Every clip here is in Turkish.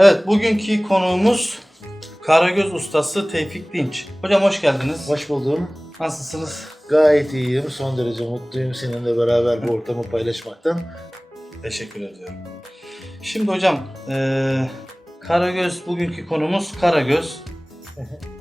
Evet, bugünkü konuğumuz Karagöz ustası Tevfik Dinç. Hocam hoş geldiniz. Hoş buldum. Nasılsınız? Gayet iyiyim. Son derece mutluyum seninle beraber bu ortamı paylaşmaktan. Teşekkür ediyorum. Şimdi hocam, eee Karagöz bugünkü konumuz Karagöz.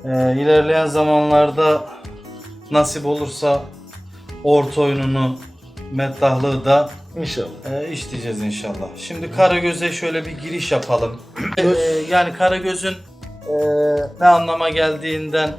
Eee ilerleyen zamanlarda nasip olursa orta oyununu, meddahlığı da İnşallah. eee işleyeceğiz inşallah. Şimdi Karagöz'e şöyle bir giriş yapalım. Eee, yani Karagöz'ün eee, ne anlama geldiğinden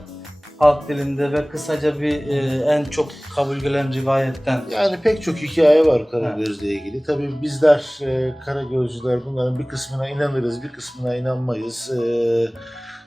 halk dilinde ve kısaca bir eee, en çok kabul gören rivayetten Yani pek çok hikaye var Karagöz'le ilgili. Tabii bizler e, Karagözcüler bunların bir kısmına inanırız, bir kısmına inanmayız. E,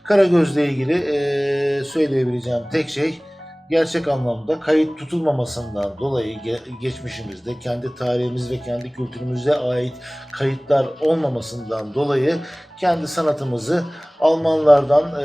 Karagöz'le ilgili e, söyleyebileceğim tek şey gerçek anlamda kayıt tutulmamasından dolayı ge- geçmişimizde kendi tarihimiz ve kendi kültürümüze ait kayıtlar olmamasından dolayı kendi sanatımızı Almanlardan e,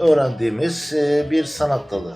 öğrendiğimiz e, bir sanat dalı.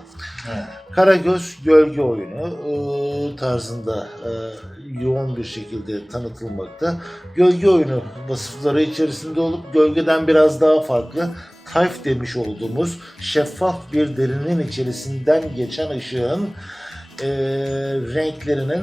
Evet. Karagöz gölge oyunu e, tarzında e, yoğun bir şekilde tanıtılmakta. Gölge oyunu vasıfları içerisinde olup gölgeden biraz daha farklı tayf demiş olduğumuz şeffaf bir derinin içerisinden geçen ışığın e, renklerinin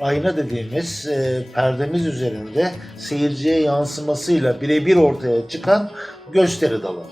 ayna dediğimiz e, perdemiz üzerinde seyirciye yansımasıyla birebir ortaya çıkan gösteri dalı.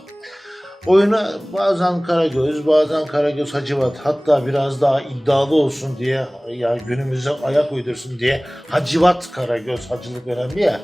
Oyuna bazen Karagöz, bazen Karagöz Hacivat hatta biraz daha iddialı olsun diye ya günümüze ayak uydursun diye Hacivat Karagöz hacılık önemli ya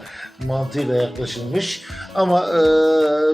mantığıyla yaklaşılmış. Ama e,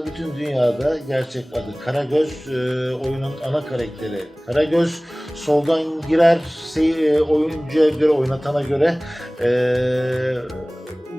bütün dünyada gerçek adı Karagöz. E, oyunun ana karakteri Karagöz. Soldan girer sey- e, oyuncuya göre, oynatana göre e,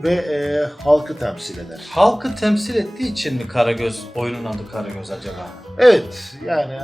ve e, halkı temsil eder. Halkı temsil ettiği için mi Karagöz oyunun adı Karagöz acaba? Evet yani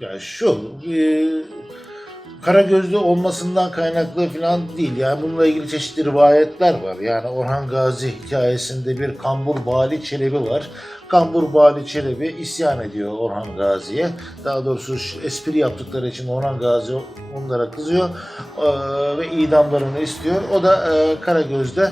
ya şu e, kara gözlü olmasından kaynaklı falan değil. Yani bununla ilgili çeşitli rivayetler var. Yani Orhan Gazi hikayesinde bir Kambur Bali Çelebi var. Kambur Bali Çelebi isyan ediyor Orhan Gazi'ye. Daha doğrusu espri yaptıkları için Orhan Gazi onlara kızıyor ve idamlarını istiyor. O da Karagöz'de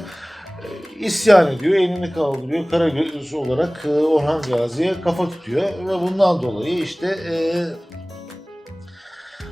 isyan ediyor, elini kaldırıyor. Karagöz olarak Orhan Gazi'ye kafa tutuyor ve bundan dolayı işte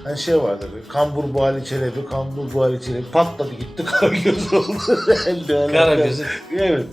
hani şey vardır, Kambur Bali Çelebi, Kambur Bali Çelebi patladı gitti Karagöz oldu. Karagöz'ü Evet,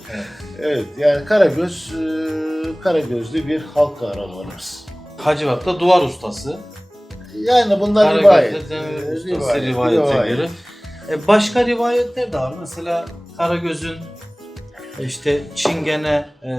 Evet. yani Karagöz, e, Karagözlü bir halk kahramanımız. Hacivat da duvar ustası. Yani bunlar rivayet. Karagöz'de demir E, ustası rivayete göre. E, başka rivayetler de var. Mesela Karagöz'ün e, işte Çingene e,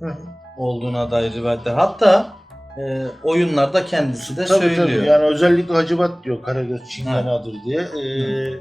hı. olduğuna dair rivayetler. Hatta e, oyunlarda kendisi de Tabii söylüyor. tabii yani özellikle Hacivat diyor Karagöz Çingene Evet. adır diye. Ee,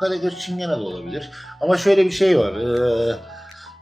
Karagöz Çingene de olabilir. Ama şöyle bir şey var. Ee,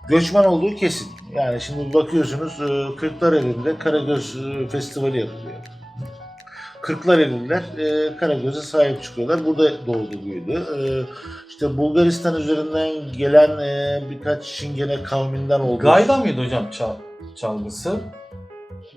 göçmen olduğu kesin. Yani şimdi bakıyorsunuz e, Kırklareli'nde Karagöz e, Festivali yapılıyor. Kırklareliler e, Karagöz'e sahip çıkıyorlar. Burada doğdu büyüdü. E, işte Bulgaristan üzerinden gelen e, birkaç Çingene kavminden oldu. Gayda mıydı hocam çal, çalgısı?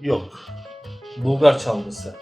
Yok. Bulgar çalgısı.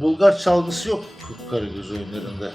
Bulgar çalgısı yok Karagöz oyunlarında.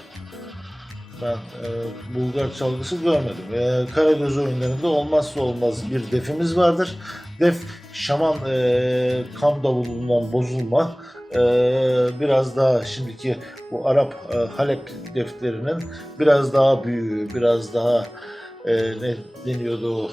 Ben e, Bulgar çalgısı görmedim. E, Karagöz oyunlarında olmazsa olmaz bir defimiz vardır. Def şaman e, kam davulundan bozulma. E, biraz daha şimdiki bu Arap e, Halep deflerinin biraz daha büyüğü, biraz daha e, ne deniyordu o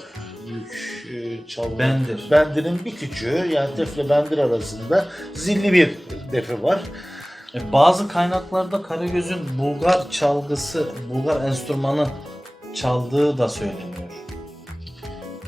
büyük e, çalma. Bendir. Bendir'in bir küçüğü yani defle bendir arasında zilli bir defi var. E, bazı kaynaklarda Karagöz'ün Bulgar çalgısı, Bulgar enstrümanı çaldığı da söyleniyor.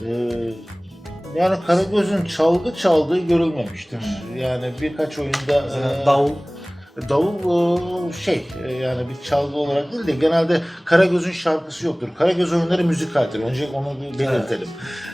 Ee, yani Karagöz'ün çalgı çaldığı görülmemiştir. Yani birkaç oyunda e, davul davul şey e, yani bir çalgı olarak değil de genelde Karagöz'ün şarkısı yoktur. Karagöz oyunları müzikaldir. Önce onu bir belirtelim.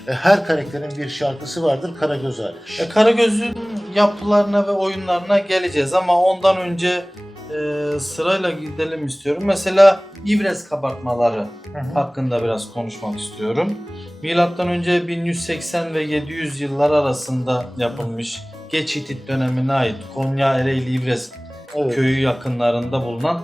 E, Her karakterin bir şarkısı vardır Karagöz hariç. E, Karagöz'ün yapılarına ve oyunlarına geleceğiz ama ondan önce e, sırayla gidelim istiyorum. Mesela İvres kabartmaları Hı hı. hakkında biraz konuşmak istiyorum. Milattan önce 1180 ve 700 yıllar arasında yapılmış Geç Hitit dönemine ait Konya Ereğli İvres Evet. köyü yakınlarında bulunan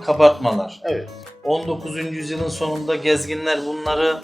kabartmalar. Evet. 19. yüzyılın sonunda gezginler bunları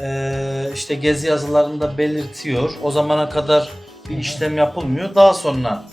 e, işte gezi yazılarında belirtiyor. O zamana kadar bir işlem yapılmıyor. Daha sonra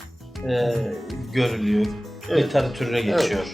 e, görülüyor. Evet. Literatüre geçiyor.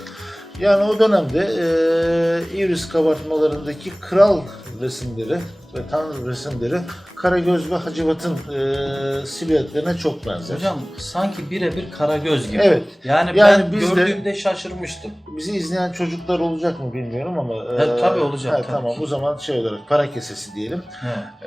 Yani o dönemde e, İvris kabartmalarındaki kral resimleri ve tanrı resimleri Karagöz ve Hacivat'ın e, silüetlerine çok benzer. Hocam sanki birebir Karagöz gibi. Evet. Yani, Yani ben biz de- gördüğümde şaşırmıştım. Bizi izleyen çocuklar olacak mı bilmiyorum ama. e, Evet, tabii olacak, ha, tabii tamam ki. o zaman şey olarak para kesesi diyelim.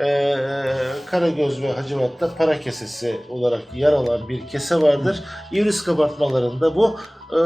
E, Karagöz ve Hacivat'ta para kesesi olarak yer alan bir kese vardır. İvris kabartmalarında bu e,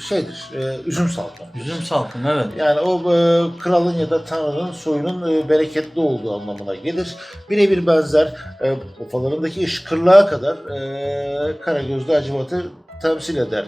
şeydir, e, üzüm salkımı. Üzüm salkım evet. Yani o e, kralın ya da tanrının soyunun e, bereketli olduğu anlamına gelir. Birebir benzer e, kafalarındaki ışkırlığa kadar e, Karagözlü Hacivat'ı temsil eder.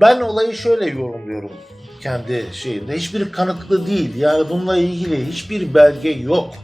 Ben olayı şöyle yorumluyorum kendi şeyimde. Hiçbir kanıtlı değil. Yani bununla ilgili hiçbir belge yok.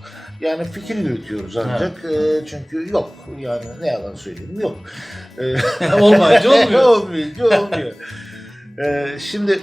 Yani fikir yürütüyoruz ancak. E, çünkü yok. Yani ne yalan söyleyeyim yok. E, Olmayınca olmuyor. Olmayınca olmuyor. Ee, şimdi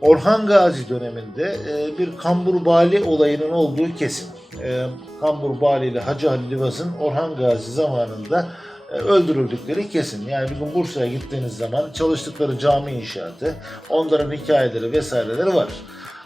Orhan Gazi döneminde e, bir Kambur Bali olayının olduğu kesin. E, Kambur Bali ile Hacı Halil İvaz'ın Orhan Gazi zamanında e, öldürüldükleri kesin. Yani bir gün Bursa'ya gittiğiniz zaman çalıştıkları cami inşaatı, onların hikayeleri vesaireleri var.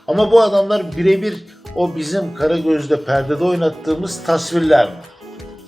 Ama bu adamlar birebir o bizim Karagöz'de perdede oynattığımız tasvirler mi?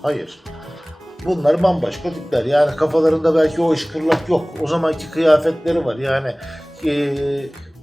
Hayır. Bunlar bambaşka tipler. Yani kafalarında belki o ışkırlak yok. O zamanki kıyafetleri var. Yani e,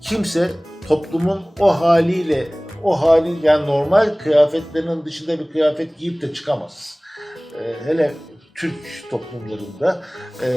kimse toplumun o haliyle o hali yani normal kıyafetlerinin dışında bir kıyafet giyip de çıkamaz. E, hele Türk toplumlarında e,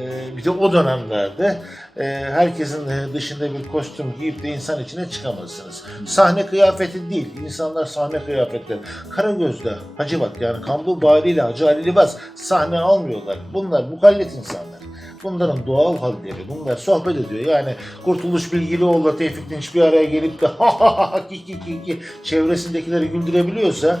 bir de o dönemlerde e, herkesin e, dışında bir kostüm giyip de insan içine çıkamazsınız. Sahne kıyafeti değil, insanlar sahne kıyafetleri. Karagöz'de Hacivat yani Kambur Bari ile Hacı Ali Libas sahne almıyorlar. Bunlar mukallet insanlar. Bunların doğal halleri, bunlar sohbet ediyor. Yani Kurtuluş Bilgilioğlu Tevfik Dinç bir araya gelip de ha ha ha ki ki ki ki çevresindekileri güldürebiliyorsa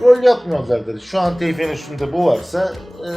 rol yapmıyorlardır. Şu an Tevfik'in üstünde bu varsa e,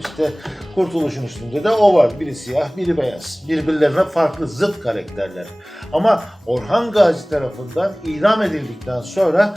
işte Kurtuluş'un üstünde de o var. Biri siyah, biri beyaz. Birbirlerine farklı zıt karakterler. Ama Orhan Gazi tarafından idam edildikten sonra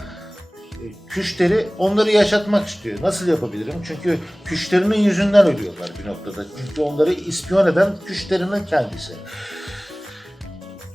e, Küşteri onları yaşatmak istiyor. Nasıl yapabilirim? Çünkü Küşteri'nin yüzünden ölüyorlar bir noktada. Çünkü onları ispiyon eden Küşteri'nin kendisi.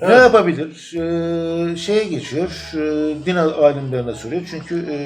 Ne Evet. yapabilir? Ee, şeye geçiyor, e, din alimlerine soruyor. Çünkü e,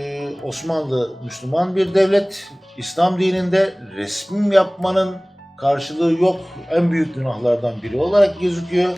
Osmanlı Müslüman bir devlet. İslam dininde resmi yapmanın karşılığı yok. En büyük günahlardan biri olarak gözüküyor.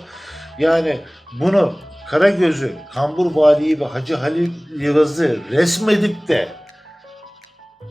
Yani bunu Karagöz'ü, Kambur Vali'yi ve Hacı Halil Yıldız'ı resmedip de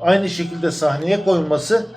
aynı şekilde sahneye koyması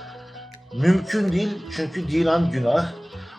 mümkün değil. Çünkü dilan günah.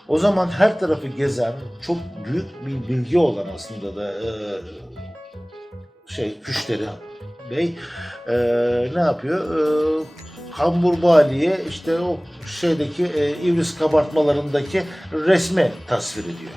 O zaman her tarafı gezen, çok büyük bir bilgi olan aslında da e, şey Küşteri Bey e, ne yapıyor? E, Kambur Bali'ye işte o şeydeki e, İvris kabartmalarındaki resmi tasvir ediyor.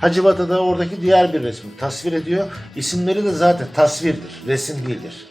Hacivat'a da oradaki diğer bir resmi tasvir ediyor. İsimleri de zaten tasvirdir, resim değildir.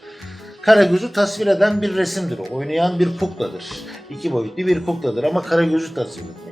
Karagöz'ü tasvir eden bir resimdir. Oynayan bir kukladır. İki boyutlu bir kukladır ama Karagöz'ü tasvir etmektedir.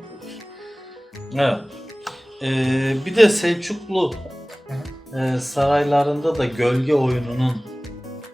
Evet. Ee, bir de Selçuklu e, saraylarında da gölge oyununun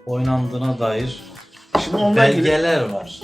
oynandığına dair Şimdi onunla belgeler var.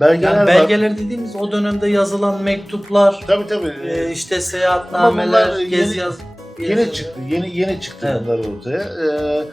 belgeler Yani var. belgeler dediğimiz o dönemde yazılan mektuplar, Tabii tabii. e, işte Ama seyahatnameler, bunlar gezi yeni- yaz gezi yeni çıktı. Yeni yeni çıktı Evet. bunlar ortaya. Ee,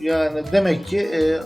yani demek ki e,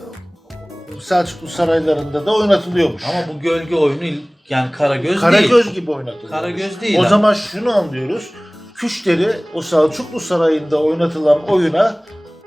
Selçuklu saraylarında da oynatılıyormuş. Ama bu gölge oyunu il- yani Karagöz, Karagöz değil. gibi oynatılıyor. Karagöz değil O ama. zaman şunu anlıyoruz. Küşleri o Selçuklu sarayında oynatılan oyuna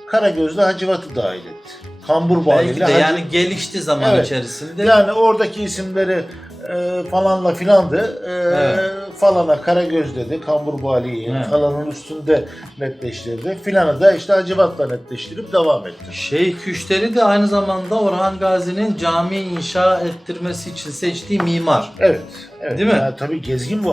Karagöz'le Hacivat'ı dahil etti. Kambur Belki de Hacı- yani gelişti zaman Evet. içerisinde. Yani oradaki isimleri e, falanla filandı. E, Evet. Falana Karagöz dedi, Kambur Bali'yi Evet. falanın üstünde netleştirdi. Filanı da işte Hacivat'la netleştirip devam etti. Şeyh Küşteri de aynı zamanda Orhan Gazi'nin cami inşa ettirmesi için seçtiği mimar. Evet. evet. Değil mi? Yani tabii gezgin bu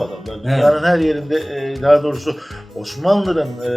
adamlar. Dünyanın her yerinde e, daha doğrusu Osmanlı'nın e,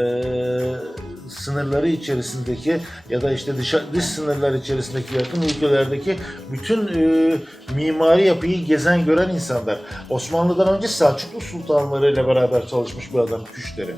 sınırları içerisindeki ya da işte dış, dış sınırlar içerisindeki yakın ülkelerdeki bütün e, mimari yapıyı gezen gören insanlar. Osmanlı'dan önce Selçuklu sultanları ile beraber çalışmış bir adam Küşleri.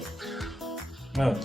Evet.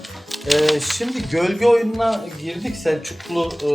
Ee, şimdi gölge oyununa girdik. Selçuklu e,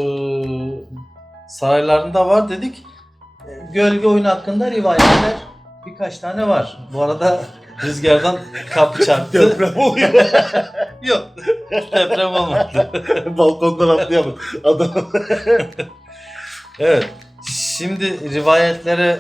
saraylarında var dedik. E, gölge oyunu hakkında rivayetler birkaç tane var. Bu arada rüzgardan kapı çarptı. Deprem oluyor. Yok. Deprem olmadı. Balkondan atlayalım. Adam. Evet. Şimdi rivayetlere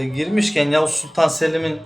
e, girmişken Yavuz Sultan Selim'in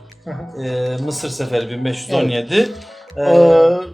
e, Mısır Seferi 1517. Ee, E,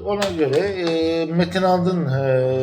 ona göre e, Metin And'ın e,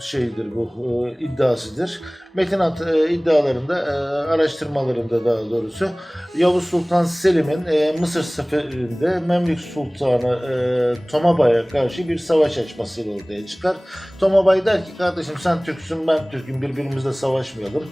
şeyidir bu e, iddiasıdır. Metin And e, iddialarında e, araştırmalarında daha doğrusu Yavuz Sultan Selim'in e, Mısır seferinde Memlük Sultanı e, Tomaba'ya karşı bir savaş açmasıyla ortaya çıkar. Tomabay der ki kardeşim sen Türksün ben Türk'üm birbirimizle savaşmayalım.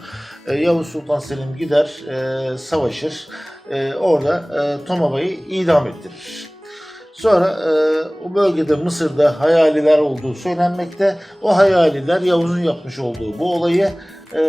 E, Yavuz Sultan Selim gider e, savaşır. E, orada e, Tomaba'yı idam ettirir. Sonra e, o bölgede Mısır'da hayaliler olduğu söylenmekte. O hayaliler Yavuz'un yapmış olduğu bu olayı e,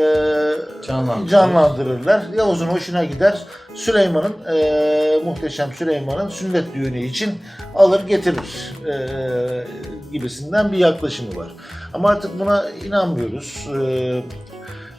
Canlandırır. canlandırırlar. Yavuz'un hoşuna gider. Süleyman'ın e, muhteşem Süleyman'ın sünnet düğünü için alır getirir e, gibisinden bir yaklaşımı var. Ama artık buna inanmıyoruz. E,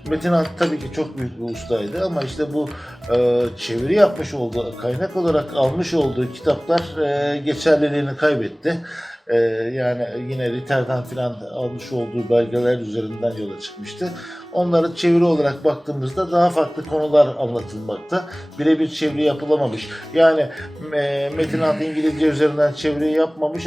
Metin Han tabii ki çok büyük bir ustaydı ama işte bu e, çeviri yapmış olduğu, kaynak olarak almış olduğu kitaplar e, geçerliliğini kaybetti. E, yani yine Ritter'den filan almış olduğu belgeler üzerinden yola çıkmıştı. Onları çeviri olarak baktığımızda daha farklı konular anlatılmakta. Birebir çeviri yapılamamış. Yani e, Metin Han İngilizce üzerinden çeviri yapmamış,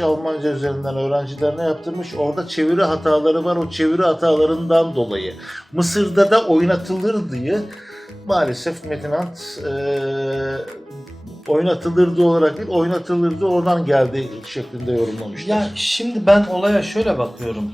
Almanca üzerinden öğrencilerine yaptırmış. Orada çeviri hataları var. O çeviri hatalarından dolayı Mısır'da da oynatılır diye maalesef Metin Ant e, oynatılırdı olarak değil, oynatılırdı oradan geldi şeklinde yorumlamışlar. Ya şimdi ben olaya şöyle bakıyorum.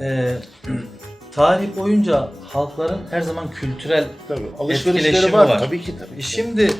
Ee, tarih boyunca halkların her zaman kültürel tabii alışverişleri var. var. tabii ki tabii. E Şimdi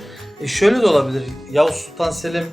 e, şöyle de olabilir. Yavuz Sultan Selim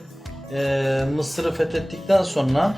e, Mısır'ı fethettikten sonra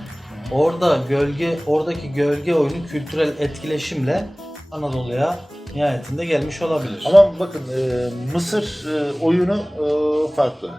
orada gölge oradaki gölge oyunu kültürel etkileşimle Anadolu'ya nihayetinde gelmiş olabilir. Ama bakın e, Mısır e, oyunu e, farklı.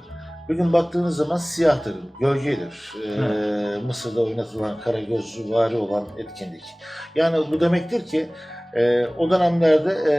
Bugün baktığınız zaman siyahtır, gölgedir. E, Mısır'da oynatılan Karagöz vari olan etkinlik. Yani bu demektir ki e, o dönemlerde e,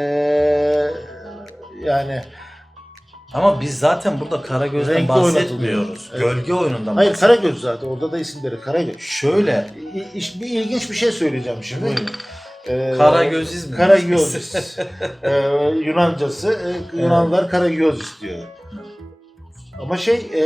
yani Ama biz zaten burada Karagöz'den Renkli bahsetmiyoruz. oynatılıyor. Evet. Gölge oyunundan hayır bahsediyoruz. Karagöz zaten orada da isimleri Karagöz. Şöyle İ- iş- Bir ilginç bir şey söyleyeceğim şimdi. Buyurun. Ee, Karagözizm. Karagöz. ee, Yunancası e, Yunanlılar Karagöz istiyor. Ama şey e,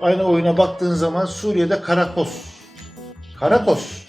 aynı oyuna baktığın zaman Suriye'de Karakos. Karakos.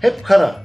Hep kara.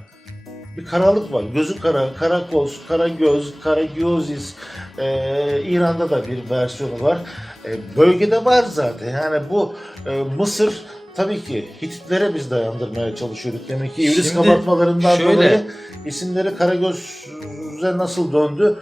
Bir karalık var. Gözü kara, karakos, karagöz, karagözis. Ee, İran'da da bir versiyonu var. Ee, bölgede var zaten. Yani bu e, Mısır tabii ki Hititlere biz dayandırmaya çalışıyorduk. Demek ki İvris Şimdi kapatmalarından şöyle- dolayı isimleri Karagöz'e nasıl döndü?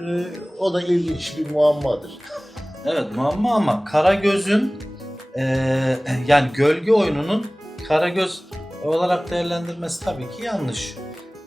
Ee, o da ilginç bir muammadır. Evet muamma ama Karagöz'ün eee yani gölge oyununun Karagöz olarak değerlendirmesi tabii ki yanlış.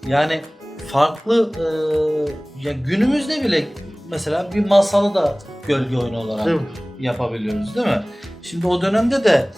Yani farklı eee, ya günümüzde bile mesela bir masalı da gölge oyunu olarak Değil mi? yapabiliyoruz değil mi? Şimdi o dönemde de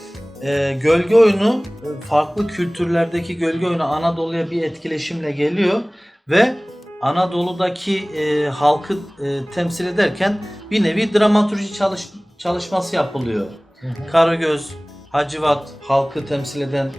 e, gölge oyunu e, farklı kültürlerdeki gölge oyunu Anadolu'ya bir etkileşimle geliyor ve Anadolu'daki e, halkı e, temsil ederken bir nevi dramaturji çalış, çalışması yapılıyor. Hı hı. Karagöz, Hacivat halkı temsil eden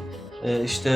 e, işte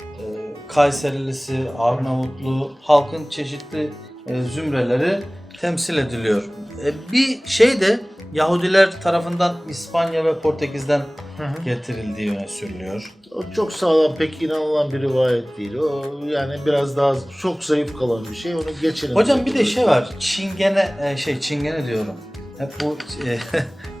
e, Kayserilisi, Arnavutlu halkın çeşitli e, zümreleri temsil ediliyor. E, bir şey de Yahudiler tarafından İspanya ve Portekiz'den Hı hı. getirildiği öne sürülüyor. O çok sağlam, pek inanılan bir rivayet değil. O yani biraz daha çok zayıf kalan bir şey. Onu geçelim. Hocam bir de şey var. Çingene e, şey Çingene diyorum. Hep bu e,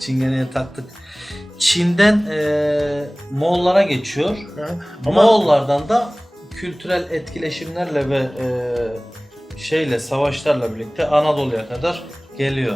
Çingene'ye taktık. Çin'den e, Moğollara geçiyor. Hı hı. Ama Moğollardan da kültürel etkileşimlerle ve e, şeyle savaşlarla birlikte Anadolu'ya kadar geliyor.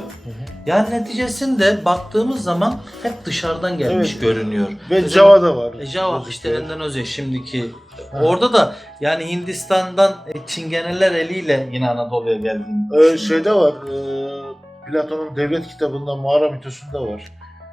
Yani neticesinde baktığımız zaman hep dışarıdan gelmiş Evet. görünüyor. ve Mesela- Java'da var. E, Java işte Gözüküyor. Endonezya şimdiki. Ha. Orada da yani Hindistan'dan e, Çingeneler eliyle yine Anadolu'ya geldiğini Ee, düşünüyorum. şeyde var. e, Platon'un devlet kitabında mağara mitosunda var.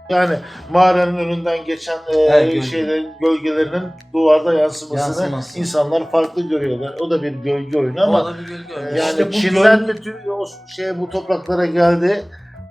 Yani mağaranın önünden geçen e, Evet, gölge. şeylerin gölgelerinin duvarda yansımasını Yansıması. insanlar farklı görüyorlar. O da bir gölge oyunu Ama ama da bir gölge e, oyunu. yani İşte bu Çin'den de tü- o şey bu topraklara geldi.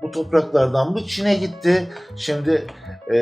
Bu topraklardan bu Çin'e gitti. Şimdi e,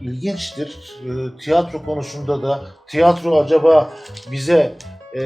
ilginçtir. E, tiyatro konusunda da tiyatro acaba bize e,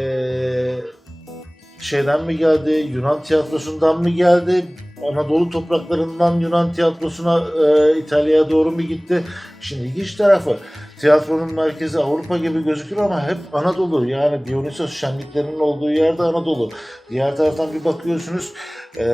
şeyden mi geldi? Yunan tiyatrosundan mı geldi? Anadolu topraklarından Yunan tiyatrosuna e, İtalya'ya doğru mu gitti? Şimdi ilginç tarafı tiyatronun merkezi Avrupa gibi gözükür ama hep Anadolu. Yani Dionysos şenliklerinin olduğu yerde Anadolu. Diğer taraftan bir bakıyorsunuz e,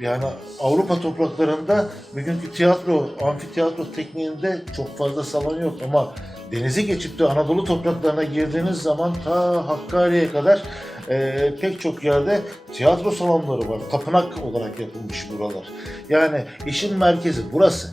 yani Avrupa topraklarında bugünkü tiyatro, amfiteyatro tekniğinde çok fazla salon yok ama denizi geçip de Anadolu topraklarına girdiğiniz zaman ta Hakkari'ye kadar e, pek çok yerde tiyatro salonları var. Tapınak olarak yapılmış buralar. Yani işin merkezi burası.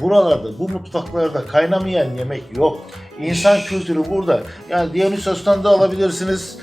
Buralarda, bu mutfaklarda kaynamayan yemek yok. İnsan kültürü burada. Yani Dionysos'tan da alabilirsiniz.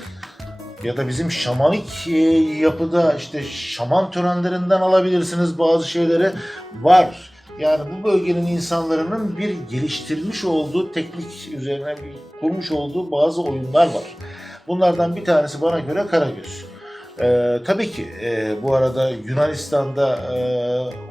Ya da bizim şamanik e, yapıda işte şaman törenlerinden alabilirsiniz bazı şeyleri. Var. Yani bu bölgenin insanların bir geliştirmiş olduğu teknik üzerine bir kurmuş olduğu bazı oyunlar var. Bunlardan bir tanesi bana göre Karagöz. Ee, tabii ki e, bu arada Yunanistan'da e,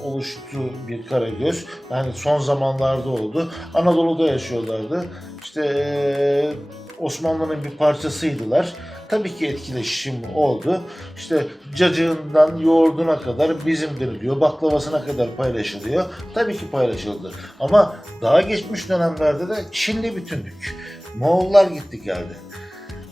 oluştu bir Karagöz. Yani son zamanlarda oldu. Anadolu'da yaşıyorlardı. İşte e, Osmanlı'nın bir parçasıydılar. Tabii ki etkileşim oldu. İşte cacığından yoğurduna kadar bizim deniliyor. Baklavasına kadar paylaşılıyor. Tabii ki paylaşıldı. Ama daha geçmiş dönemlerde de Çinli bütündük. Moğollar gitti geldi.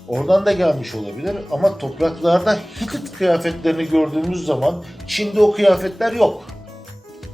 Oradan da gelmiş olabilir ama topraklarda Hitit kıyafetlerini gördüğümüz zaman Çin'de o kıyafetler yok.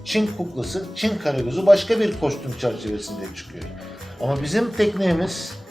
Çin kuklası, Çin karagözü başka bir kostüm çerçevesinde çıkıyor. Ama bizim tekniğimiz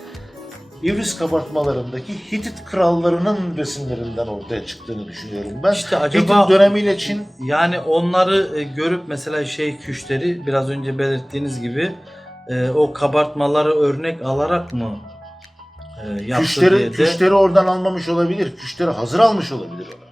İvris kabartmalarındaki Hitit krallarının resimlerinden ortaya çıktığını düşünüyorum ben. İşte acaba Hitit dönemiyle Çin yani onları e, görüp mesela şey küşleri biraz önce belirttiğiniz gibi e, o kabartmaları örnek alarak mı e, yaptı Küşleri, diye de küşleri oradan almamış olabilir. Küşleri hazır almış olabilir onu.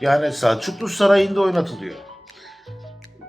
Yani Selçuklu Sarayı'nda oynatılıyor.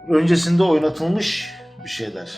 Öncesinde oynatılmış bir şeyler.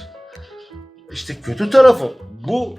İşte kötü tarafı bu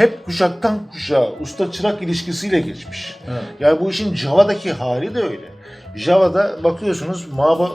hep kuşaktan kuşağa usta çırak ilişkisiyle geçmiş. Evet. Yani bu işin Java'daki hali de öyle. Java'da bakıyorsunuz Mahaba,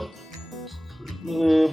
e,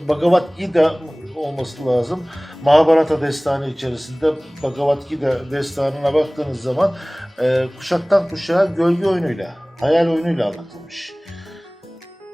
Bhagavad Gita olması lazım. Mahabharata destanı içerisinde Bhagavad Gita destanına baktığınız zaman e, kuşaktan kuşağa gölge oyunuyla, hayal oyunuyla anlatılmış.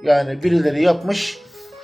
Yani birileri yapmış,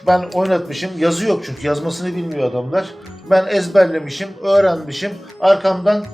ben oynatmışım, yazı yok çünkü yazmasını bilmiyor adamlar. Ben ezberlemişim, öğrenmişim, arkamdan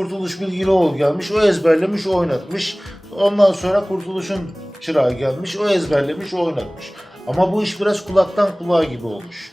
Kurtuluş Bilgilioğlu gelmiş, o ezberlemiş, o oynatmış. Ondan sonra Kurtuluş'un çırağı gelmiş, o ezberlemiş, o oynatmış. Ama bu iş biraz kulaktan kulağa gibi olmuş.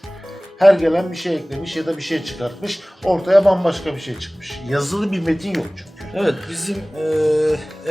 Her gelen bir şey eklemiş ya da bir şey çıkartmış, ortaya bambaşka bir şey çıkmış. Yazılı bir metin yok çünkü. Evet bizim e,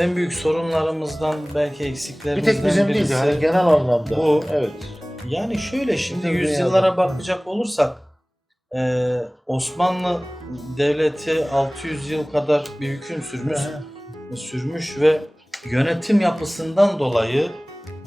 en büyük sorunlarımızdan belki Bir eksiklerimizden tek bizim değil, birisi. yani genel anlamda. Bu. Evet. Yani şöyle şimdi yüzyıllara bakacak olursak e, Osmanlı Devleti 600 yıl kadar bir hüküm sürmüş, sürmüş ve yönetim yapısından dolayı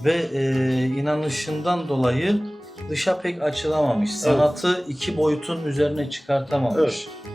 ve e, inanışından dolayı dışa pek açılamamış. Sanatı iki boyutun üzerine çıkartamamış. E,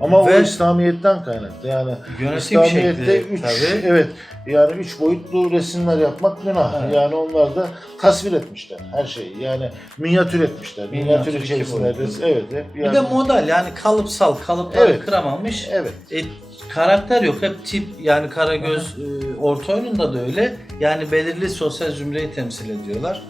Ama Ve- o İslamiyet'ten kaynaklı. Yani Yönetim İslamiyet'te şekli üç, tabii. evet yani üç boyutlu resimler yapmak günah. Evet. Yani onlar da tasvir etmişler her şeyi. Yani minyatür etmişler. Minyatür, Minyatür içerisinde evet hep Bir yani, de model yani kalıpsal, kalıpları Evet. kıramamış. Evet. E, karakter yok. Hep tip yani Karagöz e, orta oyununda da öyle. Yani belirli sosyal zümreyi temsil ediyorlar.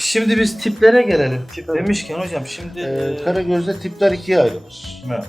Şimdi biz tiplere gelelim. Tip demişken hocam şimdi Ee, e, Karagöz'de tipler ikiye ayrılır. evet.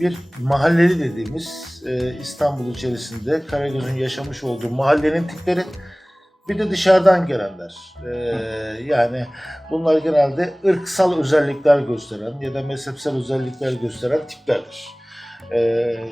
Bir mahalleli dediğimiz e, İstanbul içerisinde Karagöz'ün yaşamış olduğu mahallenin tipleri bir de dışarıdan gelenler. Ee, yani bunlar genelde ırksal özellikler gösteren ya da mezhepsel özellikler gösteren tiplerdir. Ee,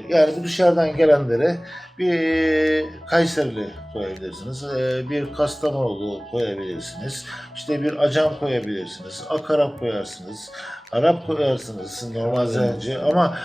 yani bu dışarıdan gelenlere bir Kayserili koyabilirsiniz, ee, bir Kastamonu koyabilirsiniz, işte bir Acam koyabilirsiniz, Akarap koyarsınız, Arap koyarsınız normal zenci ama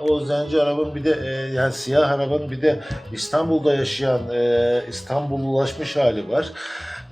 o zenci Arap'ın bir de e, yani siyah Arap'ın bir de İstanbul'da yaşayan e, İstanbullulaşmış hali var.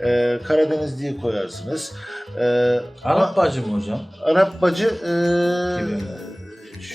E, Karadeniz diye koyarsınız. E, Arap ama bacı mı hocam? Arap bacı e, Gibi.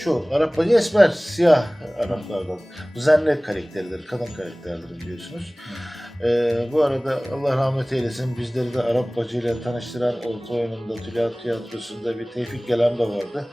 Şu Arap bacı esmer, siyah Araplardan. Düzenli karakteridir, kadın karakteridir biliyorsunuz. E, bu arada Allah rahmet eylesin bizleri de Arap bacıyla tanıştıran orta oyununda Tülay Tiyatrosu'nda bir Tevfik Gelen de vardı.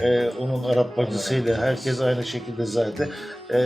E, onun Arap bacısıyla herkes aynı şekilde zaten e,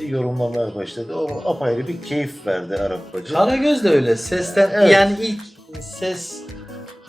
yorumlamaya başladı. O apayrı bir keyif verdi Arap bacı. Karagöz de öyle. Sesten Evet. yani ilk ses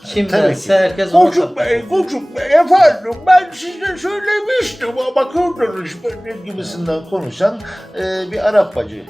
Tabii kimdense ki. herkes ona Koçuk Bey. Koçuk Bey efendim ben size söylemiştim ama kırdınız beni gibisinden konuşan e, bir Arap bacı.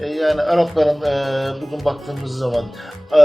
E, yani Arapların e, bugün baktığımız zaman e,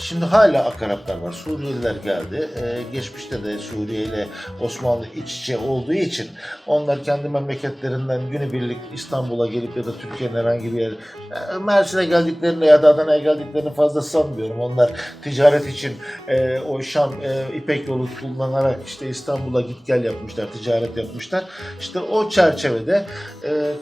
şimdi hala ak Araplar var. Suriyeliler geldi. E, geçmişte de Suriye ile Osmanlı iç içe olduğu için onlar kendi memleketlerinden günübirlik İstanbul'a gelip ya da Türkiye'nin herhangi bir yer e, Mersin'e geldiklerini ya da Adana'ya geldiklerini fazla sanmıyorum. Onlar ticaret için e, o Şam e, İpek yolu kullanarak işte İstanbul'a git gel yapmışlar, ticaret yapmışlar. İşte o çerçevede e,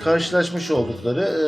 karşılaşmış oldukları e,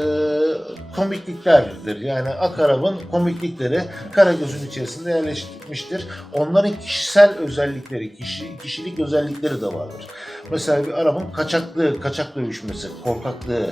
komikliklerdir. Yani Akarab'ın komiklikleri Karagöz'ün içerisinde yerleşmiştir. Onların kişisel özellikleri, kişi, kişilik özellikleri de vardır. Mesela bir Arap'ın kaçaklığı, kaçak dövüşmesi, korkaklığı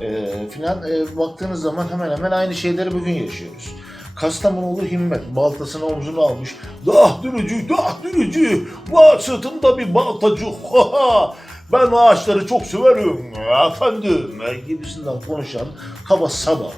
e, filan e, baktığınız zaman hemen hemen aynı şeyleri bugün yaşıyoruz. Kastamonulu Himmet baltasını omzuna almış. Dah dürücü, dah dürücü, var sırtımda bir baltacı. Ha ha. Ben ağaçları çok severim efendim gibisinden konuşan kaba saba.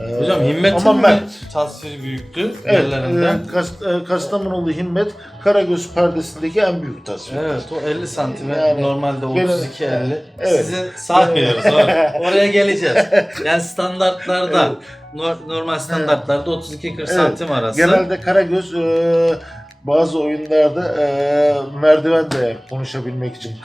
Ee, Hocam Himmet'in ama mi tasviri büyüktü Evet, e, Kas, e, Kastamonulu Himmet Karagöz perdesindeki en büyük tasvir. Evet o 50 santime Yani normalde benim- 32 50. Evet. Size saymıyoruz. Oraya, geleceğiz. Yani standartlarda nor- normal standartlarda 32 40 santim arası. Genelde Karagöz e, bazı oyunlarda e, merdiven daya konuşabilmek için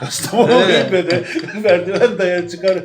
Kastamonu Evet. Merdiven daya çıkar.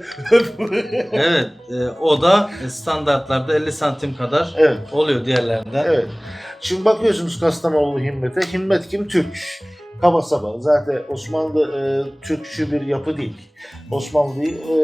Evet, e, o da standartlarda 50 santim kadar evet. oluyor diğerlerinden. Evet. Şimdi bakıyorsunuz Kastamonu Himmet'e. Himmet kim? Türk. Kaba saba. Zaten Osmanlı e, Türkçü bir yapı değil. Osmanlı'yı e,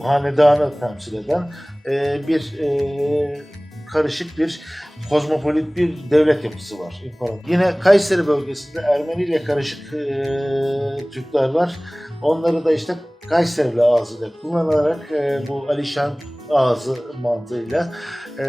hanedanı temsil eden e, bir e, karışık bir kozmopolit bir devlet yapısı var. İmparator. Yine Kayseri bölgesinde Ermeni ile karışık e, Türkler var. Onları da işte Kayserili ağzıyla kullanarak e, bu Alişan ağzı mantığıyla e,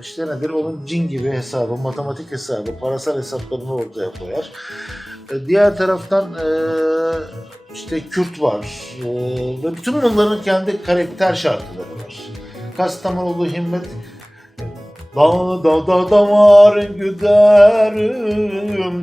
işte nedir onun cin gibi hesabı, matematik hesabı, parasal hesaplarını ortaya koyar. E, diğer taraftan e, işte Kürt var e, ve bütün bunların kendi karakter şarkıları var. Kastamonulu Himmet Da da da damar güderim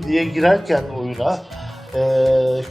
diye girerken oyuna e,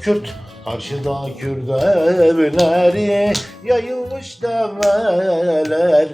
Kürt Karşıda Kürt evleri yayılmış develeri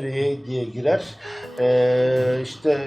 diye girer. E, işte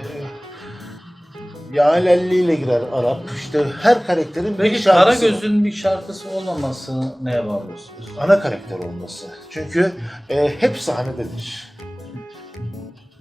Yalelli ile girer Arap. İşte her karakterin bir Peki şarkısı var. Karagöz'ün bir şarkısı olmamasını neye bağlıyorsunuz? ana karakter olması. Çünkü e, hep sahnededir.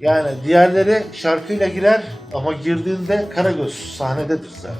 Yani diğerleri şarkıyla girer ama girdiğinde Karagöz sahnededir zaten.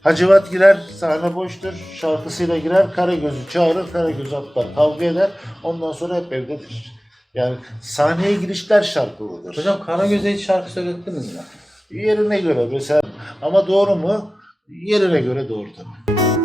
Hacivat girer, sahne boştur. Şarkısıyla girer, Karagöz'ü çağırır, Karagöz atlar, kavga eder. Ondan sonra hep evdedir. Yani sahneye girişler şarkılıdır. Hocam Karagöz'e hiç şarkı söylettiniz mi? Yerine göre mesela ama doğru mu? Yerine göre doğru tabii.